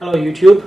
Hello YouTube,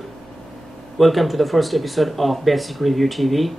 welcome to the first episode of Basic Review TV.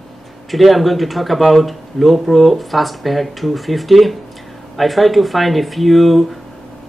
Today I'm going to talk about Lowepro Fastpack 250. I tried to find a few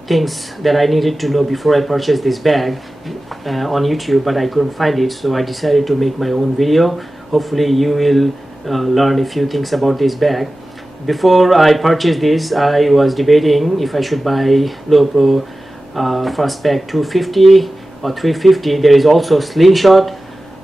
things that I needed to know before I purchased this bag uh, on YouTube but I couldn't find it so I decided to make my own video. Hopefully you will uh, learn a few things about this bag. Before I purchased this I was debating if I should buy Lowepro uh, Fastpack 250 or 350 there is also slingshot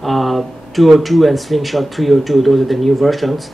uh, 202 and slingshot 302 those are the new versions.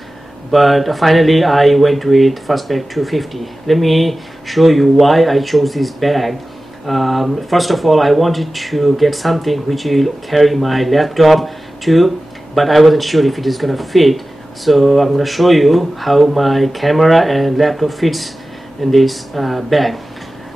But finally I went with Fastpack 250 let me show you why I chose this bag. Um, first of all I wanted to get something which will carry my laptop too but I wasn't sure if it is gonna fit. So I'm gonna show you how my camera and laptop fits in this uh, bag.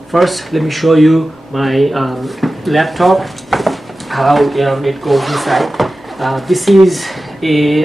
First let me show you my um, laptop how um, it goes inside. Uh, this is a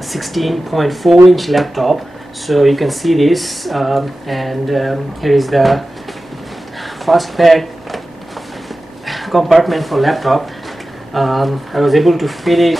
16.4 um, inch laptop. So you can see this um, and um, here is the fast pack compartment for laptop. Um, I was able to fit it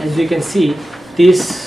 as you can see this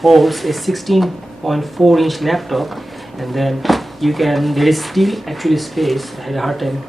holds a 16.4 inch laptop and then you can there is still actually space. I had a hard time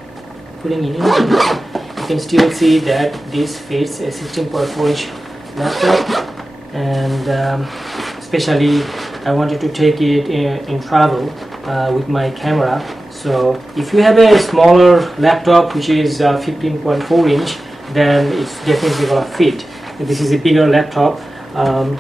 putting it in. You can still see that this fits a 16.4 inch laptop and um, especially I wanted to take it in, in travel uh, with my camera. So if you have a smaller laptop which is 15.4 uh, inch then it's definitely gonna fit. This is a bigger laptop um,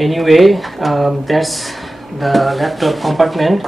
anyway um, that's the laptop compartment.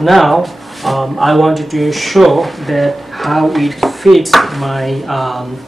Now um, I wanted to show that how it fits my um,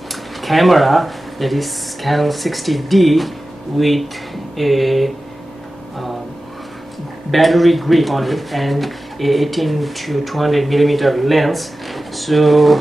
camera that is Canon 60D with a um, battery grip on it and a 18 to 200 millimeter lens. So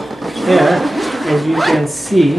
here as you can see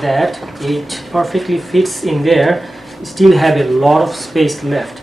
that it perfectly fits in there still have a lot of space left.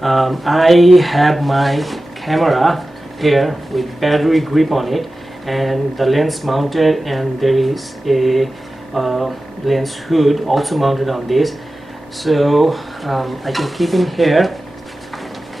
Um, I have my camera here with battery grip on it and the lens mounted and there is a uh, lens hood also mounted on this. So um, I can keep in here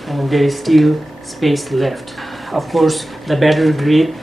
and there is still space left. Of course the battery grip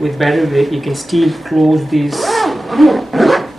with battery grip you can still close this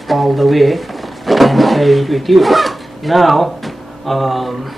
all the way and carry it with you now um,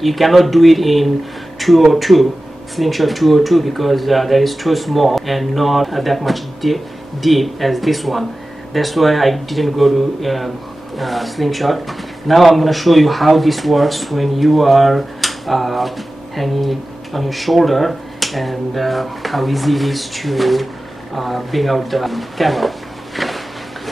you cannot do it in 202 slingshot 202 because uh, that is too small and not uh, that much deep, deep as this one. That's why I didn't go to um, uh, slingshot. Now I'm gonna show you how this works when you are uh, hanging on your shoulder and uh, how easy it is to uh, bring out the camera.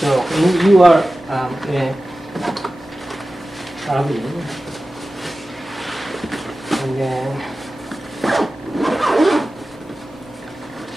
So when you are um, and then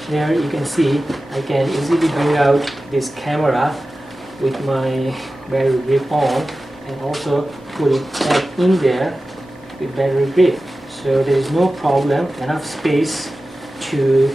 there you can see I can easily bring out this camera with my battery grip on and also put it back in there with battery grip so there is no problem enough space to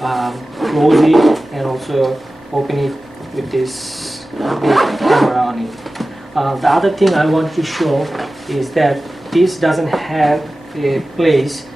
um, close it and also open it with this big camera on it. Uh, the other thing I want to show is that this doesn't have a place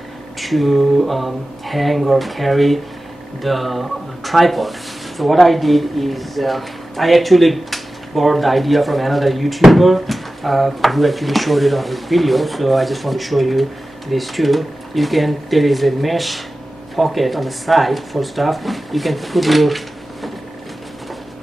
to um, hang or carry the uh, tripod. So what I did is uh, I actually borrowed the idea from another YouTuber uh, who actually showed it on his video. So I just want to show you this too. You can there is a mesh pocket on the side for stuff. You can put your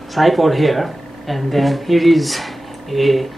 tripod here and then here is a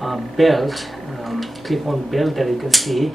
uh, belt um, clip-on belt that you can see.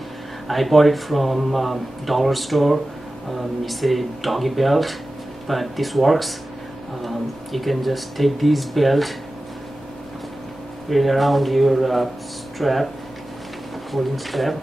I bought it from um, dollar store. Um, it's a doggy belt but this works. Um, you can just take this belt put it around your uh, strap holding strap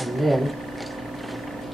and then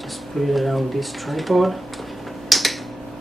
just put it around this tripod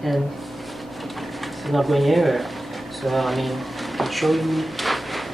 and it's not going anywhere. So I mean, I'll show you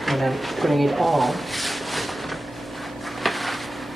when I'm putting it on.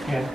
Yeah.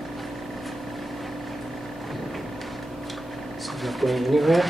It's not going anywhere.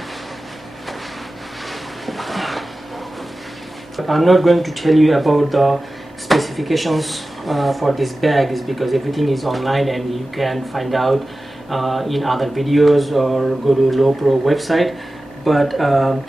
But I'm not going to tell you about the specifications uh, for this bag is because everything is online and you can find out uh, in other videos or go to Lowepro website but um,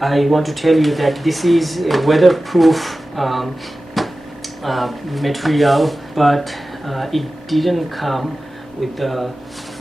I want to tell you that this is a weatherproof um, uh, material but uh, it didn't come with the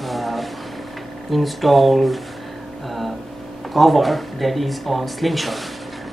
uh, installed uh, cover that is on slingshot.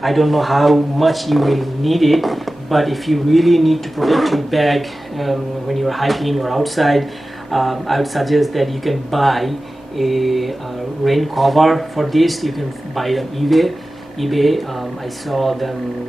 I don't know how much you will need it but if you really need to protect your bag um, when you're hiking or outside um, I would suggest that you can buy a, a, rain cover for this. You can buy them eBay eBay um, I saw them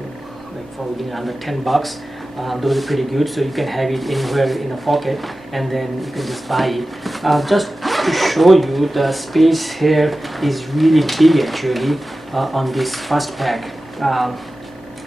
like for under 10 bucks. Um, those are pretty good so you can have it anywhere in a pocket and then you can just buy it. Uh, just to show you the space here is really big actually uh, on this Fastpack. Um,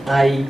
I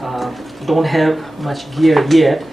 uh, don't have much gear yet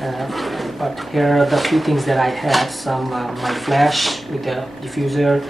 uh, but here are the few things that I have. Some uh, my flash with the diffuser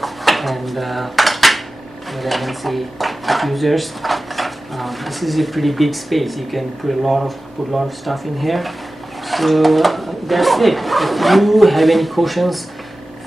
and uh, I can see diffusers um, this is a pretty big space. You can put a lot of put a lot of stuff in here. So uh, that's it. If you have any questions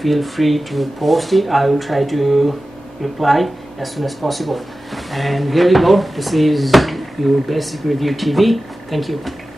feel free to post it. I will try to reply as soon as possible. And here you go. This is your basic review TV thank you